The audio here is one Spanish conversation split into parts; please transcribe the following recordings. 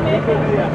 Gracias.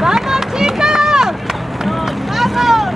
¡Vamos, chicos! ¡Vamos!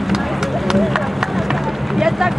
Ya está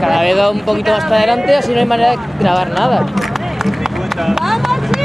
Cada vez va un poquito más para adelante, así no hay manera de grabar nada. ¡Vamos, chicos!